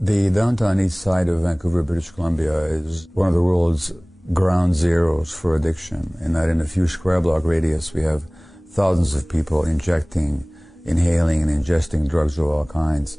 The downtown east side of Vancouver, British Columbia is one of the world's ground zeros for addiction in that in a few square block radius we have thousands of people injecting, inhaling and ingesting drugs of all kinds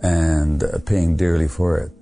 and uh, paying dearly for it.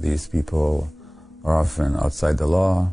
These people are often outside the law,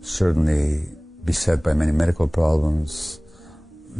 certainly beset by many medical problems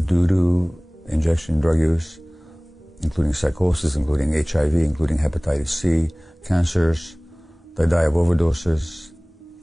due to injection drug use including psychosis, including HIV, including hepatitis C, cancers. They die of overdoses.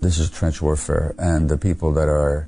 This is trench warfare, and the people that are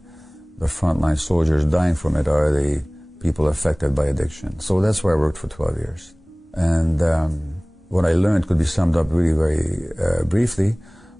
the frontline soldiers dying from it are the people affected by addiction. So that's where I worked for 12 years. And um, what I learned could be summed up really very uh, briefly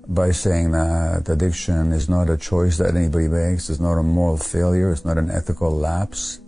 by saying that addiction is not a choice that anybody makes, it's not a moral failure, it's not an ethical lapse,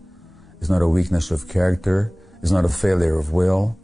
it's not a weakness of character, it's not a failure of will.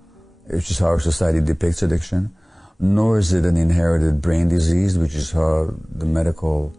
It's just how our society depicts addiction. Nor is it an inherited brain disease, which is how the medical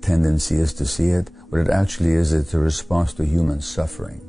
tendency is to see it. What it actually is, it's a response to human suffering.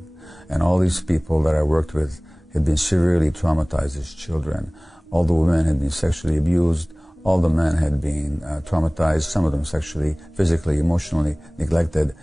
And all these people that I worked with had been severely traumatized as children. All the women had been sexually abused. All the men had been uh, traumatized, some of them sexually, physically, emotionally neglected.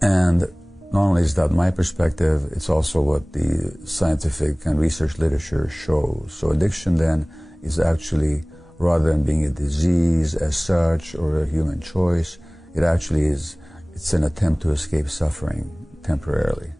And not only is that my perspective, it's also what the scientific and research literature shows. So addiction then is actually, rather than being a disease as such or a human choice, it actually is, it's an attempt to escape suffering temporarily.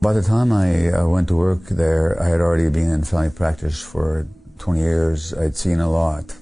By the time I uh, went to work there, I had already been in family practice for 20 years. I'd seen a lot,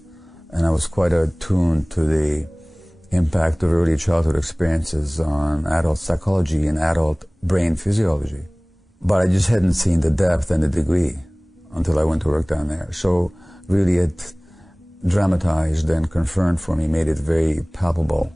and I was quite attuned to the impact of early childhood experiences on adult psychology and adult brain physiology. But I just hadn't seen the depth and the degree until I went to work down there. So really it dramatized and confirmed for me, made it very palpable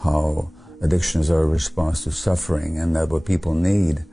how addictions are a response to suffering and that what people need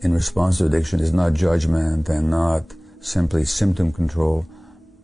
in response to addiction is not judgment and not simply symptom control.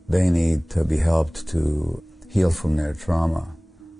They need to be helped to heal from their trauma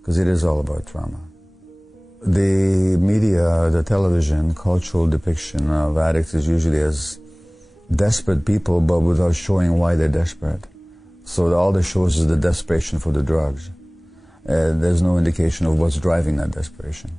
because it is all about trauma. The media, the television, cultural depiction of addicts is usually as desperate people, but without showing why they're desperate. So all that shows is the desperation for the drugs. Uh, there's no indication of what's driving that desperation.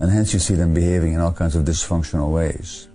And hence you see them behaving in all kinds of dysfunctional ways.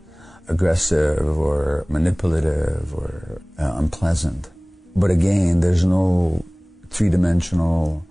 Aggressive or manipulative or uh, unpleasant. But again, there's no three-dimensional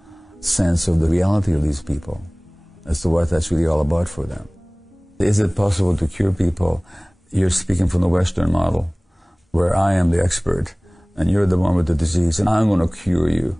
sense of the reality of these people as to what that's really all about for them. Is it possible to cure people? You're speaking from the Western model, where I am the expert and you're the one with the disease, and I'm going to cure you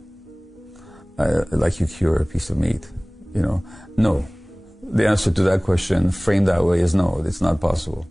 uh, like you cure a piece of meat. You know, no. The answer to that question, framed that way, is no. It's not possible.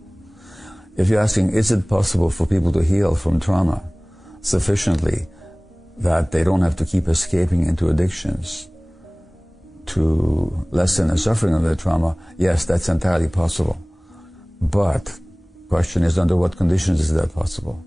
If you're asking, is it possible for people to heal from trauma sufficiently that they don't have to keep escaping into addictions to lessen the suffering of their trauma, yes, that's entirely possible. But question is under what conditions is that possible?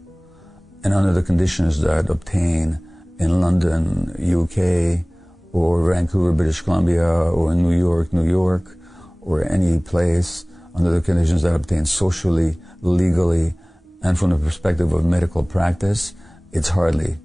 And under the conditions that obtain in London, UK, or Vancouver, British Columbia, or in New York, New York, or any place, under the conditions that obtain socially, legally, and from the perspective of medical practice, it's hardly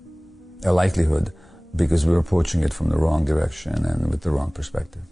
a likelihood because we're approaching it from the wrong direction and with the wrong perspective.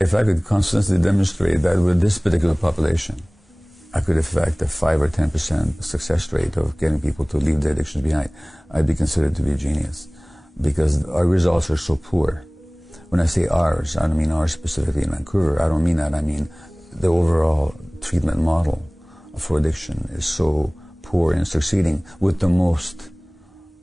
If I could constantly demonstrate that with this particular population, I could affect a 5 or 10% success rate of getting people to leave their addictions behind, I'd be considered to be a genius because our results are so poor. When I say ours, I don't mean ours specifically in Vancouver. I don't mean that. I mean the overall treatment model for addiction is so poor in succeeding with the most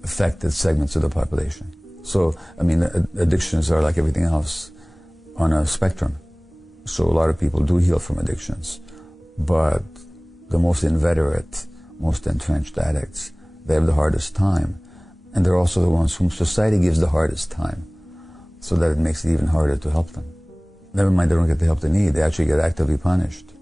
affected segments of the population. So, I mean, addictions are like everything else on a spectrum. So a lot of people do heal from addictions, but the most inveterate, most entrenched addicts, they have the hardest time. And they're also the ones whom society gives the hardest time, so that it makes it even harder to help them. Never mind they don't get the help they need, they actually get actively punished.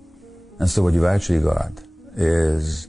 And so what you've actually got is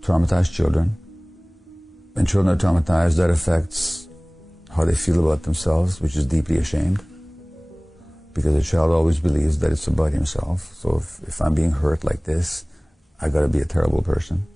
traumatized children, when children are traumatized, that affects how they feel about themselves, which is deeply ashamed. Because a child always believes that it's about himself. So if, if I'm being hurt like this, I gotta be a terrible person.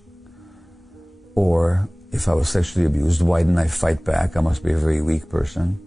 Or If I was sexually abused, why didn't I fight back? I must be a very weak person.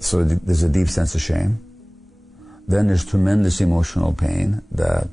So there's a deep sense of shame. Then there's tremendous emotional pain that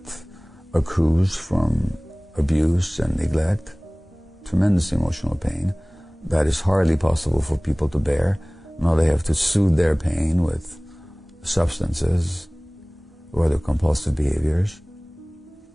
accrues from abuse and neglect. Tremendous emotional pain that is hardly possible for people to bear. Now they have to soothe their pain with substances or other compulsive behaviors.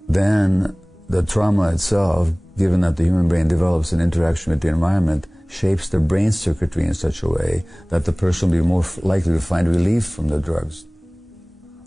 Then the trauma itself, given that the human brain develops an interaction with the environment, shapes the brain circuitry in such a way that the person will be more likely to find relief from the drugs.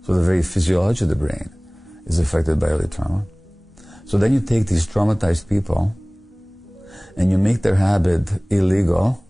So the very physiology of the brain is affected by early trauma. So then you take these traumatized people and you make their habit illegal.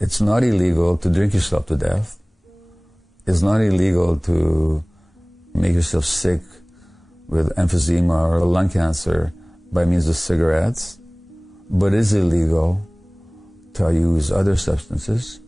It's not illegal to drink yourself to death. It's not illegal to make yourself sick with emphysema or lung cancer by means of cigarettes, but it's illegal to use other substances.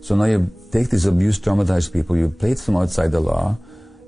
So now you take these abused, traumatized people, you place them outside the law,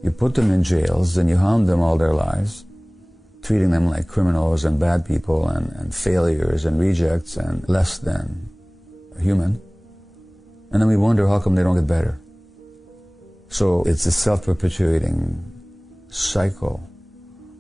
you put them in jails, and you hound them all their lives, treating them like criminals and bad people and, and failures and rejects and less than human. And then we wonder how come they don't get better. So it's a self-perpetuating cycle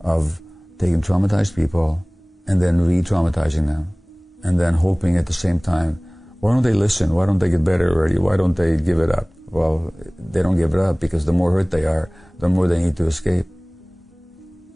of taking traumatized people and then re-traumatizing them and then hoping at the same time why don't they listen? Why don't they get better already? Why don't they give it up? Well, they don't give it up because the more hurt they are, the more they need to escape.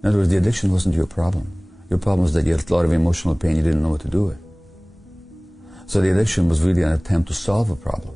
In other words, the addiction wasn't your problem. Your problem was that you had a lot of emotional pain you didn't know what to do with. So the addiction was really an attempt to solve a problem.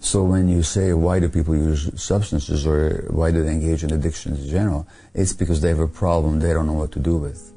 So when you say, why do people use substances or why do they engage in addictions in general, it's because they have a problem they don't know what to do with.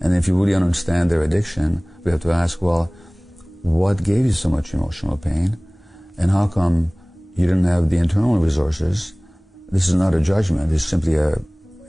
And if you really understand their addiction, we have to ask, well, what gave you so much emotional pain and how come you didn't have the internal resources this is not a judgment it's simply a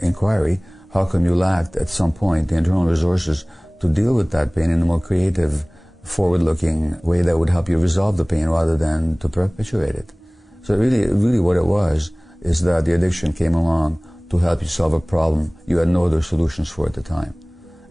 inquiry how come you lacked at some point the internal resources to deal with that pain in a more creative forward-looking way that would help you resolve the pain rather than to perpetuate it so really really what it was is that the addiction came along to help you solve a problem you had no other solutions for at the time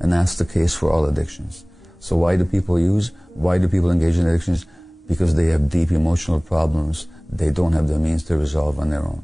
and that's the case for all addictions so why do people use? Why do people engage in addictions? Because they have deep emotional problems they don't have the means to resolve on their own.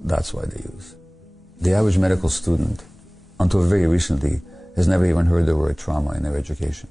That's why they use. The average medical student, until very recently, has never even heard the word trauma in their education.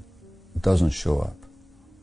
It doesn't show up.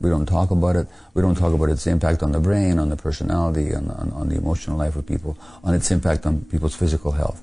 We don't talk about it. We don't talk about its impact on the brain, on the personality, on, on, on the emotional life of people, on its impact on people's physical health.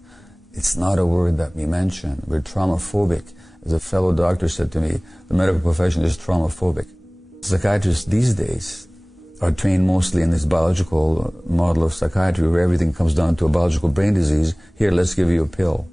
It's not a word that we mention. We're traumaphobic as a fellow doctor said to me, the medical profession is traumaphobic. Psychiatrists these days are trained mostly in this biological model of psychiatry where everything comes down to a biological brain disease. Here, let's give you a pill.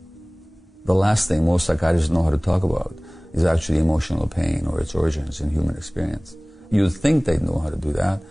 The last thing most psychiatrists know how to talk about is actually emotional pain or its origins in human experience. You'd think they'd know how to do that,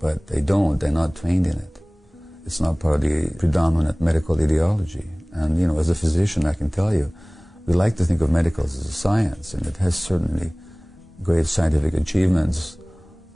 but they don't. They're not trained in it. It's not part of the predominant medical ideology. And, you know, as a physician, I can tell you, we like to think of medical as a science, and it has certainly great scientific achievements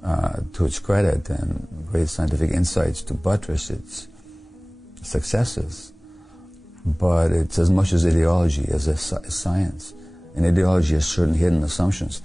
uh, to its credit and great scientific insights to buttress its successes. But it's as much as ideology as a science. And ideology has certain hidden assumptions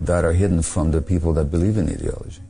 that are hidden from the people that believe in ideology.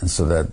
And so that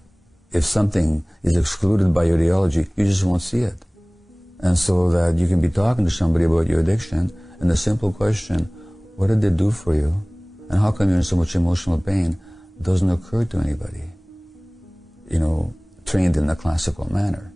if something is excluded by your ideology, you just won't see it. And so that you can be talking to somebody about your addiction and the simple question, what did they do for you? And how come you're in so much emotional pain doesn't occur to anybody, you know, trained in the classical manner.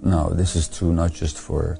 No, this is true not just for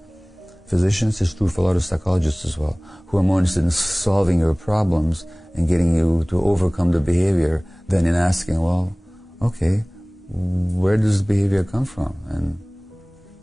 physicians, it's true for a lot of psychologists as well, who are more interested in solving your problems and getting you to overcome the behavior than in asking, well, okay, where does this behavior come from? And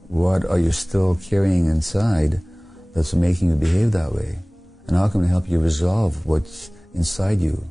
what are you still carrying inside that's making you behave that way? And how can we help you resolve what's inside you?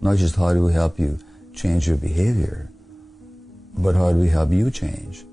Not just how do we help you change your behavior, but how do we help you change?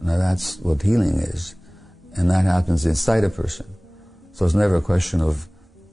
Now that's what healing is. And that happens inside a person. So it's never a question of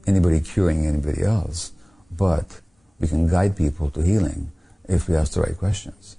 anybody curing anybody else, but we can guide people to healing if we ask the right questions.